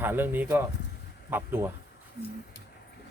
ผ่านเรื่องนี้ก็ปรับตัว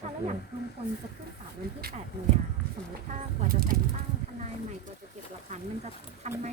ค่ะแล้วอย่างลุงพลจะขึ้นศาลวันที่8มีนาสมมติถ้ากว่าจะแต่งตั้งทนายใหม่กว่าจะเก็บหลักฐานมันจะทันไหม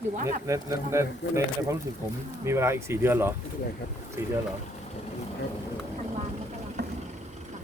หรือว่าในแบบในในในในในความรู้สึกผมมีเวลาอีกสี่เดือนเหรอไม่เป็นไรครับสี่เดือนเหรอ ทันวานก็จะรับ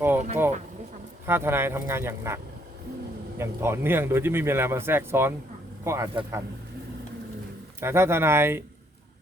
ก็ก็มันถามด้วยซ้ถ้าทนายทำงานอย่างหนักำอืมอย่างต่อเนื่อง โดยที่ไม่มีอะไรมาแทรกซ้อนค่ะก็อาจจะทัน อืมแต่ถ้าทนาย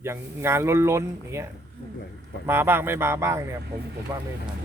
อย่างงานล้นๆอย่างเงี้ยไม่เป็นไรปล่อยมาบ้างไม่มาบ้างเนี่ย ผมผมว่าไม่ทัน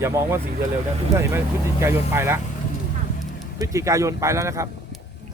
อย่ามองว่าสี่เดือนเร็วนะทุกท่านเห็นไหมพฤศจิกายนไปแล้วค่ะพฤศจิกายนไปแล้วนะครับ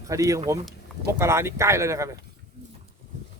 คดีของผมมกรานี่ใกล้แล้วนะครับเนี่ย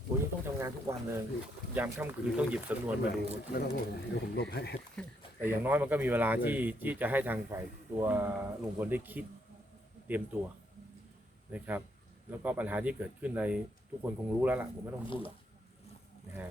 โอ้ยยังต้องทำงานทุกวันเลยยามค่ำคืนต้องหยิบสำนวนไม่มาดูไม่ต้องห่วงเดี๋ยวผมหลบให้แต่อย่างน้อยมันก็มีเวลาที่ที่จะให้ทางฝ่ายตัวลุงพลได้คิดเตรียมตัวนะครับ แล้วก็ปัญหาที่เกิดขึ้นในทุกคนคงรู้แล้วล่ะ ผมไม่ต้องพูดหรอกนะฮะ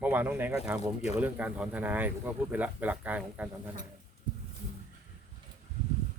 เมื่อวานน้องแนนก็ถามผมเกี่ยวกับเรื่องการถอนทนายผมก็พูดไปละเป็นหลักการของการถอนทนาย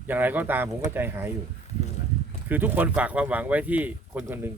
อย่างไรก็ตามผมก็ใจหายอยู่ คือทุกคนฝากความหวังไว้ที่คนคนหนึ่ง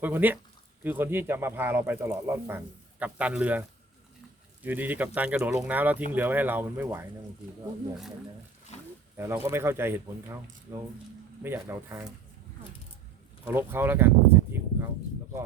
คนคนเนี้ยคือคนที่จะมาพาเราไปตลอดรอดฝั่งกับตันเรือ อยู่ดีๆกับตันกระโดดลงน้ำแล้วทิ้งเรือไว้ให้เรามันไม่ไหวนะบางทีก็เหนื่อยเหมือนกันนะแต่เราก็ไม่เข้าใจเหตุผลเขาเราไม่อยากเดาทางเคารพเขาแล้วกันสิทธิของเขาแล้วก็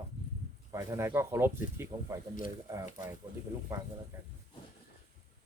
ฝ่ายทนายก็เคารพสิทธิของฝ่ายจำเลยเอ่อฝ่ายคนที่เป็นลูกความก็แล้วกัน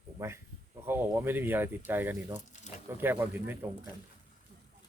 ถูกไหมเพราะเขาบอกว่าไม่ได้มีอะไรติดใจกันนี่เนาะก็แค่ความเห็นไม่ตรงกัน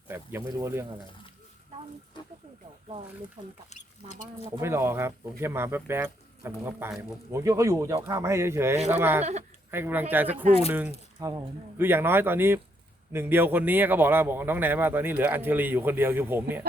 แต่ยังไม่รู้ว่าเรื่องอะไรด้านที่ก็คือเดี๋ยวรอลุงพลกลับมาบ้านแล้วผมไม่รอครับ ผมแค่มาแป๊บๆแต่ผมก็ไปผมผมคิดว่าเขาอยู่จะเอาข้าวมาให้เฉยๆแล้วมาให้กำลังใจสักครู่หนึ่งครับผมคืออย่างน้อยตอนนี้หนึ่งเดียวคนนี้ก็บอกแล้วบอกน้องแหนว่าตอนนี้เหลืออัญเชลีอยู่คนเดียวคือผมเนี่ย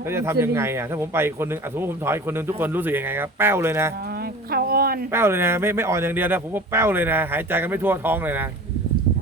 แล้วจะทำยังไงอะถ้าผมไปคนหนึงอะสมมติผมถอยคนหนึงทุกคนรู้สึกยังไงครับแป้วเลยนะ อ๋อเขาอ่อนแป้วเลยนะไม่ไม่อ่อนอย่างเดียวนะผมว่าแป้วเลยนะ หายใจกันไม่ทั่วท้องเลยนะ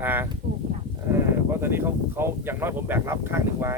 นะถูกค่ะเออเพราะตอนนี้เขาเขาอย่างน้อยผมแบกรับข้างหนึ่งไว้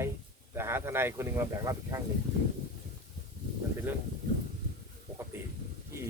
แต่หาทนายคนหนึ่งมาแบกรับอีกข้างหนึ่งมันเป็นเรื่องปกติที่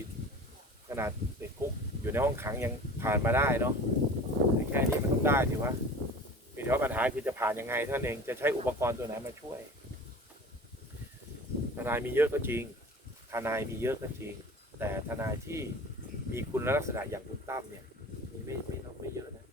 ขนาดติดคุกอยู่ในห้องขังยังผ่านมาได้เนาะแต่แค่นี้มันต้องได้ถือว่าเพียงแต่ว่าปัญหาคือจะผ่านยังไงเท่านั้นเองจะใช้อุปกรณ์ตัวไหนมาช่วย ทนายมีเยอะก็จริง ทนายมีเยอะก็จริง แต่ทนายที่มีคุณลักษณะอย่างคุณตั้มเนี่ยมีไม่ไม่ไม่ไม่เยอะนะ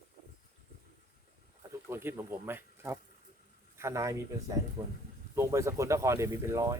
ทุกคนคิดเหมือนผมไหมครับ ทนายมีเป็นแสนคน ลงไปสกลนครเนี่ยมีเป็นร้อย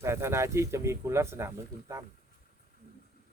แต่ทนายที่จะมีคุณลักษณะเหมือนคุณตั้ม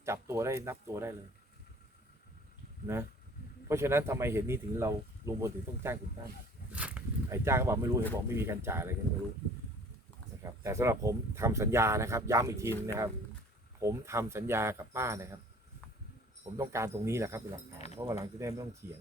จับตัวได้นับตัวได้เลยนะ เพราะฉะนั้นทำไมเห็นนี้ถึงเราลงบนถึงต้องจ้างคุณตั้มไอ้จ้างก็บอกไม่รู้เห็นบอกไม่มีการจ่ายอะไรกันไม่รู้ นะครับแต่สำหรับผมทำสัญญานะครับ ย้ำอีกทีนึงนะครับ ผมทำสัญญากับป้านะครับ ผมต้องการตรงนี้แหละครับเป็นหลักฐานเพราะว่าหลังจะได้ไม่ต้องเถียง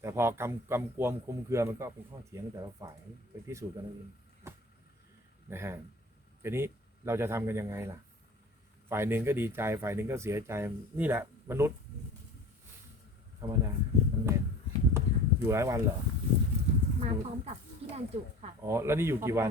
แต่พอกำกำกวมคุมเครือมันก็เป็นข้อเถียงของแต่ละฝ่ายไปพิสูจน์กันเอาเองนะฮะทีนี้เราจะทำกันยังไงล่ะ ฝ่ายหนึ่งก็ดีใจ ฝ่ายหนึ่งก็เสียใจนี่แหละ มนุษย์ ธรรมดาทั้งแมนอยู่หลายวันเหรอมาพร้อมกับพี่แดนจุค่ะ อ๋อ แล้วนี่อยู่กี่วัน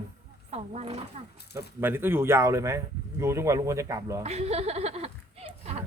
สองวันแล้วค่ะแล้วแบบนี้ต้องอยู่ยาวเลยไหม อยู่จนกว่าลุงพลจะกลับเหรอ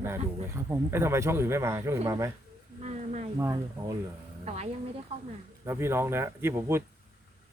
น่าดูเว้ยครับผมเอ้ยทำไมช่องอื่นไม่มา ช่องอื่นมาไหมมามาอยู่มาอยู่อ๋อเหรอ แต่ว่ายังไม่ได้เข้ามาแล้วพี่น้องนะ ที่ผมพูด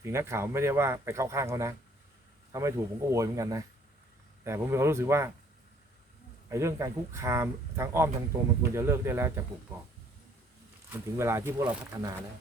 ถึงนักข่าวไม่ได้ว่าไปเข้าข้างเขานะ ถ้าไม่ถูกผมก็โวยเหมือนกันนะ แต่ผมมีความรู้สึกว่าไอ้เรื่องการคุกคามทางอ้อมทางตรงมันควรจะเลิกได้แล้วจากปลุกกอกมันถึงเวลาที่พวกเราพัฒนาแล้ว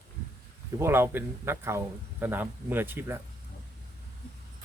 คือพวกเราเป็นนักข่าวสนามมืออาชีพแล้ว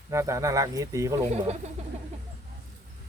หน้าตาน่ารักนี้ตีเขาลงเหรอ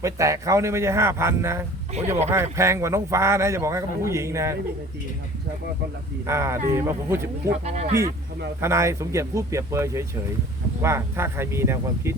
ไปแตะเขาเนี่ยไม่ใช่ห้าพันนะผมจะบอกให้แพงกว่าน้องฟ้านะจะบอกให้เขาเป็นผู้หญิงนะ ไม่มีใครจีนะครับแล้วก็ต้อนรับดีนะอ่าดีมาผมพูดพูดพี่ทำเราทนายสมเกียรติพูดเปรียบเปรยเฉยๆว่าถ้าใครมีแนวความคิด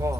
ก็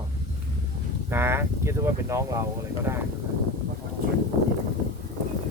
นะคิดซะว่าเป็นน้องเราอะไรก็ได้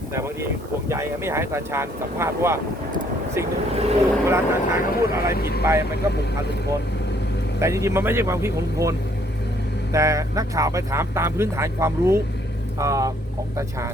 แต่บางทีห่วงใยอะไม่อยากให้ตาชาญสัมภาษณ์เพราะว่าสิ่งหนึ่งเวลาตาชาญเขาพูดอะไรผิดไป มันก็ผูกพันลุงพล แต่จริงๆมันไม่ใช่ความคิดของลุงพลแต่นักข่าวไปถามตามพื้นฐานความรู้อของตาชาญ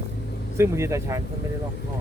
ซึ่งบางทีตาชาญท่านไม่ได้รอบคอ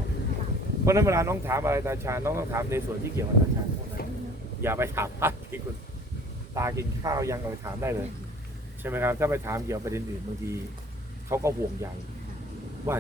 เพราะนั้นเวลาน้องถามอะไรตาชาญน้องต้องถามในส่วนที่เกี่ยวกับตาชาญเท่านั้นอย่าไปถามว่าที่คุณตากินข้าวยังเอาไปถามได้เลย ใช่ไหมครับ ถ้าไปถามเกี่ยวกับประเด็นอื่นบางทีเขาก็ห่วงใยว่า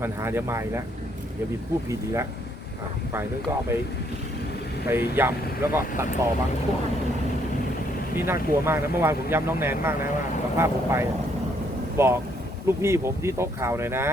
ปัญหาเดี๋ยวมาอีกแล้วเดี๋ยวมีผู้ผิดอีกแล้วอะฝ่ายนั้นก็เอาไปไปยำแล้วก็ตัดต่อบางช่วง นี่น่ากลัวมากนะเมื่อวานผมย้ำน้องแนนมากนะว่าสัมภาพผมไป บอกลูกพี่ผมที่โต๊ะข่าวหน่อยนะ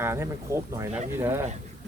อ่านให้มันครบหน่อยนะพี่เด้อ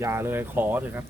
อย่าเลยขอเถอะครับ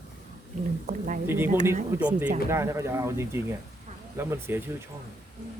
อย่าลืมกดไลค์จด้วยริงๆพวกนี้ะคะผู้โจมตีสี่คุณได้จ๋าถ้าเขาจะเอาจริงๆอะค่ะแล้วมันเสียชื่อช่องอืม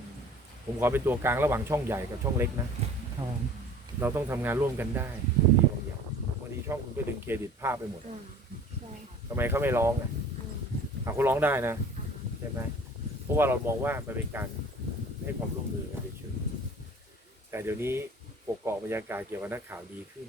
ผมขอเป็นตัวกลางระหว่างช่องใหญ่กับช่องเล็กนะครับผมเราต้องทำงานร่วมกันได้ดีบางอย่างบางทีช่องคุณก็ดึงเครดิตภาพไปหมดอืมใช่ค่ะทำไมเขาไม่ร้องอะอืมอะเขาร้องได้นะใช่ไหมเพ ราะว่าเรามองว่ามันเป็นการให้ความร่วมมือกันเฉยๆแต่เดี๋ยวนี้ปกเกาะบรรยากาศเกี่ยวกับนักข่าวดีขึ้น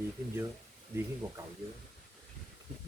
ดีขึ้นเยอะ ดีขึ้นกว่าเก่าเยอะ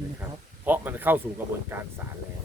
นะครับ เพราะมันเข้าสู่กระบวนการศาลแล้ว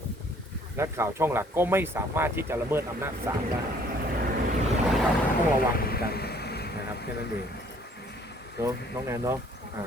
นักข่าวช่องหลักก็ไม่สามารถที่จะละเมิดอำนาจศาลได้นะครับต้องระวังเหมือนกันนะครับแค่นั้นเองเนอะน้องแนนเนาะอ่า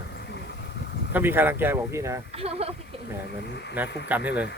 ถ้ามีใครรังแกบอกพี่นะ แหมเหมือนนะคุ้มกันให้เลย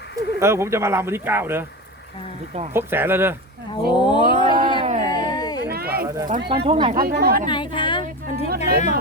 เออ ผมจะมาลำวันที่เก้าเด้อ พี่ก้าครบแสนแล้วเด้อโอ้ยแสนกว่าแล้วเด้อตอนตอนช่วงไหนครับช่วงวันไหนคะวันที่ผมเก้า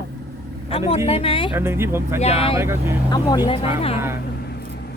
เอาหมดเลยไหมอันหนึ่งที่ผมสัญญาไว้ก็คือเอาหมดเลยไหมชาถามพา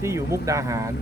ที่อยู่มุกดาหาร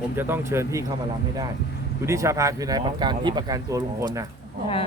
ผมจะต้องเชิญพี่เข้ามาลำให้ได้คุณที่ชาพาคือนายประกันที่ประกันตัวลุงพลน่ะค่ะ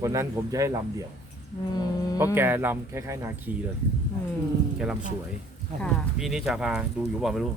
คนนั้นผมจะให้ลำเดี่ยวอืมเพราะแกลำคล้ายๆนาคีเลยอืมแกลำสวยค่ะพี่นิชาพาดูอยู่เปล่าไม่รู้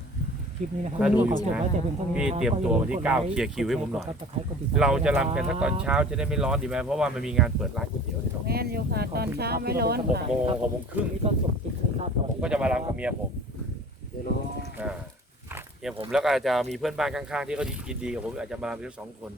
คลิปนี้นะครับถ้าดูอยู่นะขบคุณครับพี่เตรียมตัววันที่เก้าเคลียร์คิวให้ผมหน่อย เราจะรำกันสักตอนเช้าจะได้ไม่ร้อนดีไหมเพราะว่ามันมีงานเปิดร้านก๋วยเตี๋ยวที่ตรงแม่นอยู่ค่ะตอนเช้าไม่ร้อนหกโมงหกโมงครึ่งผมก็จะมารำกับเมียผมอ่าเมียผมแล้วก็จะมีเพื่อนบ้านข้างๆที่เขายินดีกับผมอาจจะมารำกันสองคน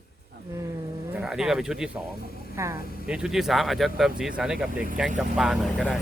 อืมนะครับอันนี้ก็เป็นชุดที่สองค่ะนี่ชุดที่สามอาจจะเติมสีสันให้กับเด็กแก๊งจำปาหน่อยก็ได้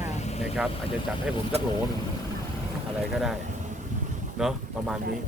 ค่ะนะครับ อาจจะจัดให้ผมสักโหลหนึงอะไรก็ได้ เนาะประมาณนี้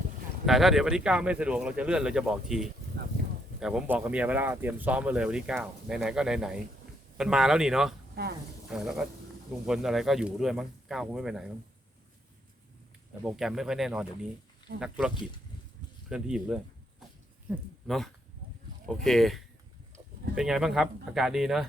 แต่ถ้าเดี๋ยววันที่เก้าไม่สะดวกเราจะเลื่อนเราจะบอกที แต่ผมบอกกับเมียไปแล้วเตรียมซ้อมมาเลยวันที่เก้าไหนๆก็ไหนๆมันมาแล้วนี่เนาะค่ะเออแล้วก็ลุงพลอะไรก็อยู่ด้วยมั้งก้าวคงไม่ไปไหนมั้งแต่โปรแกรมไม่ค่อยแน่นอนเดี๋ยวนี้ นักธุรกิจเพื่อนพี่อยู่เรื่อยเนาะโอเค เป็นไงบ้างครับ อากาศดีเนอะ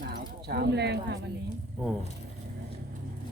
หนาวเช้าลมแรงค่ะวันนี้โอ้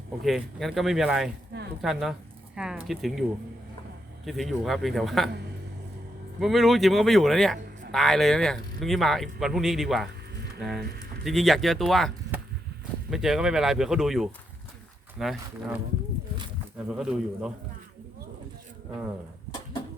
โอเค งั้นก็ไม่มีอะไร ค่ะ ทุกท่านเนาะ ค่ะคิดถึงอยู่ คิดถึงอยู่ครับเพียงแต่ว่ามันไม่รู้จริงมันก็ไม่อยู่แล้วเนี่ย ตายเลยนะเนี่ยพรุ่งนี้มาอีกวันพรุ่งนี้ดีกว่านะจริงๆอยากเจอตัว ไม่เจอก็ไม่เป็นไรเผื่อเขาดูอยู่ นะเอาเผื่อเขาดูอยู่เนาะเออ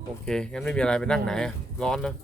โอเคงั้นไม่มีอะไรไปนั่งไหนอะร้อนเนอะ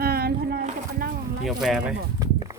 อ่าทนายจะไปนั่งมีกาแฟไหม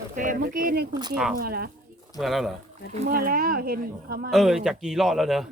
กาแฟเมื่อกี้นี่คุณกีอ้าวเมื่อแล้วเมื่อแล้วเหรอเมื่อแล้วเห็นเขามาเออจากกี่รอดแล้วเนอะ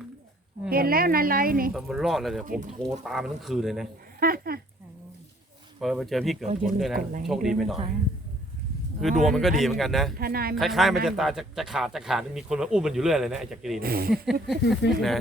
เห็นแล้วในไลน์นี่มันมันรอดแล้วเดี๋ยวผมโทรตามมันทั้งคืนเลยนะพอไปเจอพี่เกิดก็ผอย่าลลืด้วยมนะกดไลค์โชคดีไปหน่อยวยะคะคือดวงมันก็ดีเหมือนกันนะ ทนายคล้ายๆ มันจะตายจะจะขาดจะขาดมีคนมาอุ้มมันอยู่เรื่อยเลยนะไอ้จักรีนนะ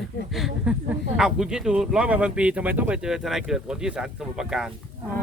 อ้าวคุณคิดดูร้อยพันปีทำไมต้องไปเจอทนายเกิดผลที่ศาลสมุทรปราการอ๋อ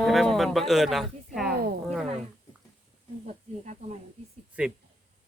ใช่ไหมมันมันบังเอิญนะ ค่ะที่ไหนบทจริงการตัวใหม่วันที่สิบสิบ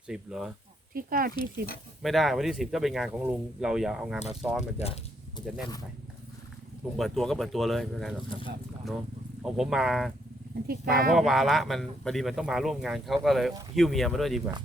สิบเหรอ ที่เก้าที่สิบไม่ได้วันที่สิบถ้าเป็นงานของลุงเราอย่าเอางานมาซ้อนมันจะมันจะแน่นไปลุงเปิดตัวก็เปิดตัวเลยไม่เป็นไรหรอกครับเนาะของผมมาอันที่มาเก้าเพราะว่าวาระมันพอดีมันต้องมาร่วมงานเขาก็เลยหิ้วเมียมาด้วยดีกว่า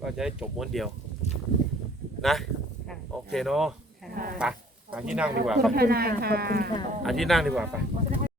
ก็จะได้จบม้วนเดียว นะค่ะโอเคเนาะค่ะ ไปหาที่นั่งดีกว่าขอบคุณทนายค่ะขอบคุณค่ะ หาที่นั่งดีกว่าไป